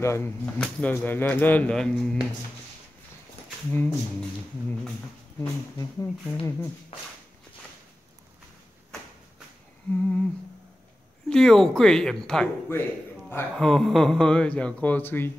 人，啦啦啦啦啦。嗯嗯嗯嗯嗯嗯嗯嗯，六桂演派，六桂演派，呵呵呵，食古水。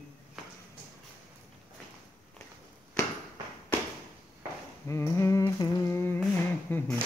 嗯嗯嗯嗯嗯。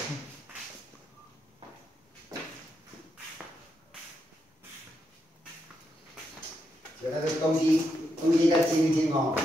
就那个东西，东西要清一清哦，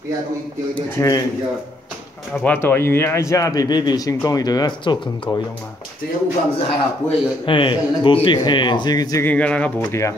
不要东西丢一丢，清一清比较。啊，无多，因为爱车未买未成功，伊就要做用啊。这些物放是还好，不会有嘿无嘿，哦这个这个敢若较无啊，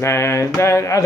来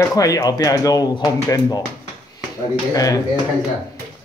看伊后壁路有方便无？啊，你等一下，哎我等下看一下，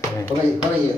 嘿后面后面有。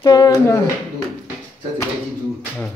真的。路车子可以进出。嗯。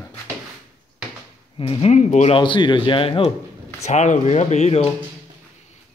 嗯哼，无漏水就是安好，查落袂较袂迄落，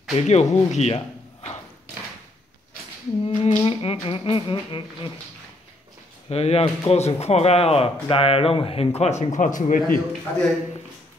袂叫呼气啊。嗯嗯嗯嗯嗯嗯嗯。哎呀，故事看甲吼，来拢现看先看厝个底，啊这个，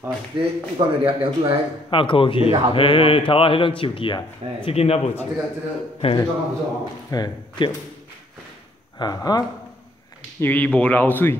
啊这物放的梁梁柱还，啊可去那个好，多嘿，头仔迄种旧去啊哎，即间仔无旧啊这。个这个哎这个状况不错哦。嘿，对。啊哈，因为伊无漏水，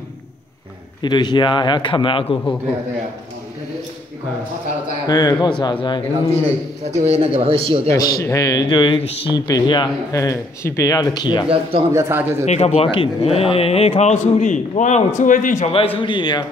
嗯伊就遐遐看啊，还佫好好。对啊对啊，哦你看这一块擦擦了灾。嘿，看啥知？给老弟嘞，它就会那个，会锈掉。嘿，会死嘿，就死白遐，嘿，死白遐就去啊比。较状况比较差，就是。迄较无要紧，这个地板嘿，迄较好处理。我用厝尾顶上歹处理尔，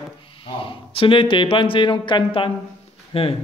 哦，剩咧地板这拢简单，嘿。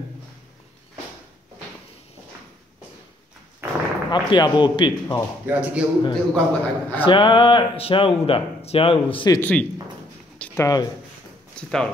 啊壁无壁吼。对啊，这个这个物管不还还好。遮遮有啦，遮有泄水，即道的，即道就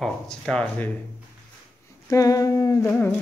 有啦。吼，即道的迄个，哒哒，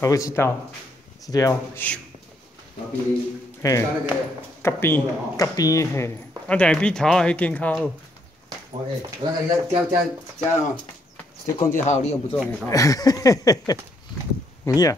还有即道，即条，咻，嘿像那个，甲边甲边嘿，啊，但是比头仔迄间较好。哦哎，我看你看加加加哦，这空气好好利用不错呢哈。有影，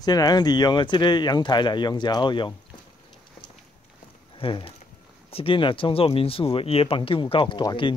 这哪样利用啊？这个阳台来用才好用。嘿，这间若创作民宿的，伊个房间有够大间。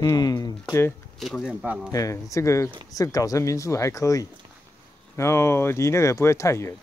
嗯，对。这空间很棒哦。嗯，这个这个搞成民宿还可以，然后离那个不会太远。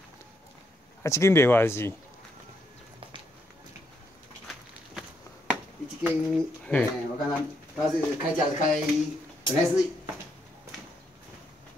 啊，这间袂坏是，这间，嘿。哎，我看他他是开价是开，本来是，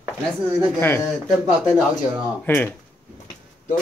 本来是那个登报登了好久了哦，嘿，都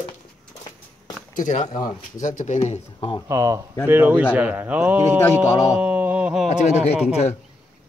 就这样啊，你在这边呢，哦，哦，别楼下来，因为哦，一道去大路哦啊这边都可以停车，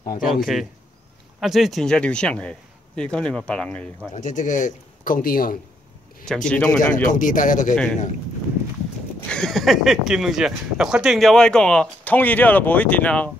啊，这样子啊，这停车流向诶，这可能嘛别人诶，反正这个工地哦，暂时拢会当用。空。地大家都可以停啊。根本是啊，确定了我讲哦，统一了就无一定啊，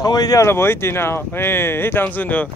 统一了就无一定啊，诶，迄当时就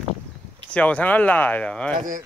脚通啊拉的哎，这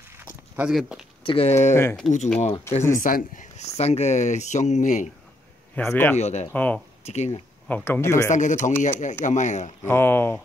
他这个这个屋主哦，这是三三个兄妹共有的哦。这间啊，哦，共有的，三个都同意要要要卖了。哦，哦，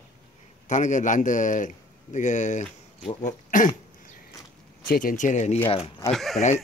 他那个男的，那个我我切钱切的很厉害了啊，本来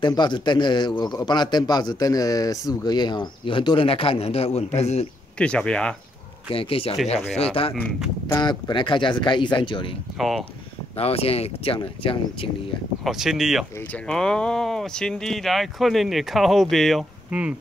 登报纸登了，我我帮他登报纸登了四五个月哦，有很多人来看，很多人问，但是给小别啊，给给小别啊，所以他嗯，他本来开价是开一三九零，哦，然后现在降了，降清理啊，好清理哦。哦，清理来可能会靠后边哦，嗯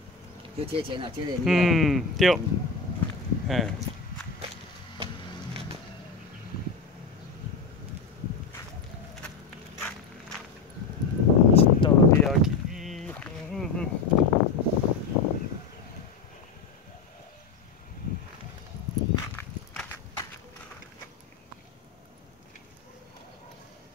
就借钱了，贴的很厉害。嗯，对，嗯。到了要去，嗯嗯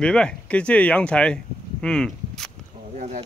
袂歹，佮这个阳台，嗯。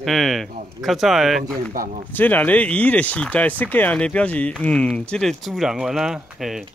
哎哦，较早的空间很棒哦。这若咧以迄个时代设计安尼，表示嗯，即、个主人原来嘿，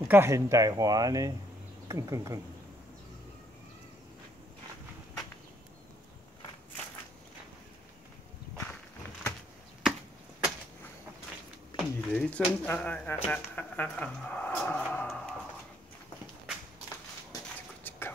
有较现代化安尼，更更更。避雷针啊啊啊啊啊啊啊！这个这个。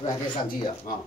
这个还可以上去啊啊。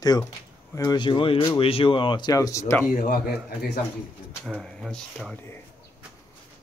对，我想讲伊咧维修哦，只有一道楼。梯的话可以还可以上去。嗯哎，还是倒咧，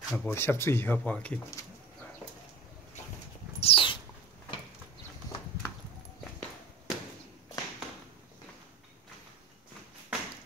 啊，无涉水好要紧。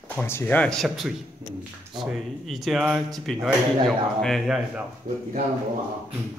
看起来涉水，嗯，所以伊这这边都爱利用啊，哎，也会到。有其他无嘛。嗯，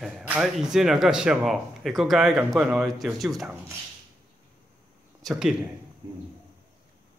哎，啊，伊这若较涉吼，会搁加迄共款哦，着酒桶，足紧诶，嗯，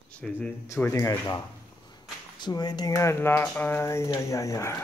所以这厝一定爱拉，厝一定爱拉，哎呀呀呀！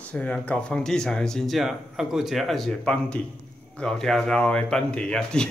虽然搞房地产的真正，啊，搁一个还是板地，搞条老的板地啊，地，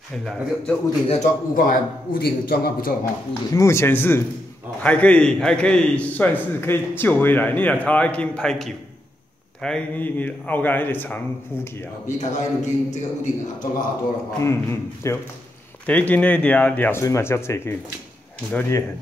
很难。那这这屋顶的状屋况还屋顶状况不错哈，屋顶。目前是哦还可以，还可以算是可以救回来。你若头海经歹救，头海经后甲迄个长呼起啊。比台大已经这个屋顶状况好多了哈。嗯嗯，对。第一间咧掠掠水嘛，才济去，很多厉害。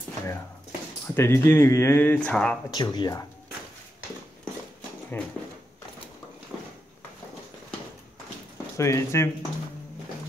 系啊，啊第二间伊个茶救去啊。嗯。所以这要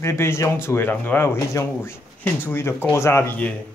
买这种厝的人，就爱有迄种有兴趣迄个古早味的。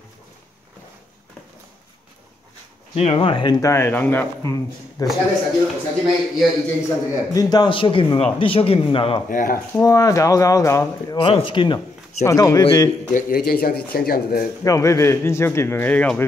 你若看现代的人若嗯，就是现在小金小弟妹也有一间像这个，恁兜小金门哦，你小金门人哦。哎呀，哇，搞搞搞，我有一斤哦。小啊，敢有？有有一间像像这样子的敢有要买？恁小金门的敢有要买？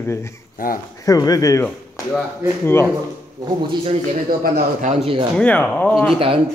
啊，有要买无？有啊，有啊为我我父母亲兄弟姐妹都搬到台湾去了，有影哦移。民台湾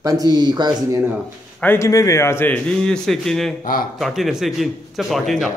搬去快二十年了哈啊，已经买卖啊，这恁细斤的，啊，大斤的细斤，这大斤哦，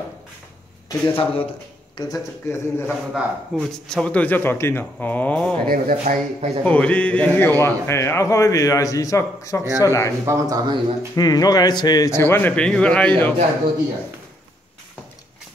这个差不多跟这这个跟这差不多大。有差不多遮大斤哦。哦改。天我再拍拍。哦，你你有啊？啊，看要卖也是煞煞煞来。你帮我找上你们。嗯，我甲伊找找阮的朋友阿姨咯。我家很多地啊。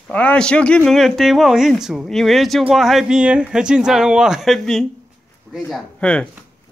啊，小金门的地我有兴趣，因为就我海边的，迄凊彩拢我海边。我跟你讲，嘿，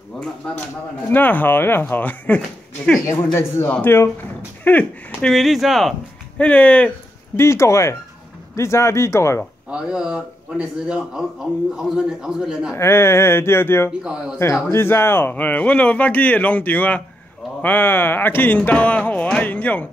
我慢慢慢慢慢来。那好，那好。哦。对，因为你知道，迄个美国的，你知影美国的无？哦，那个我那是叫红红红什么人，红人啊？哎哎，对对，你搞的我知嘿道。我你知哦？嘿，阮有捌去个农场啊，哦。啊，啊去因兜啊，吼啊影响。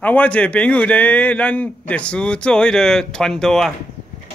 啊，我一个朋友咧，咱历史做迄个传道啊，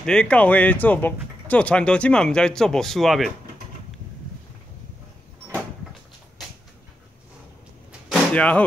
咧教会做牧做传道，即嘛毋知做牧师啊未？真好。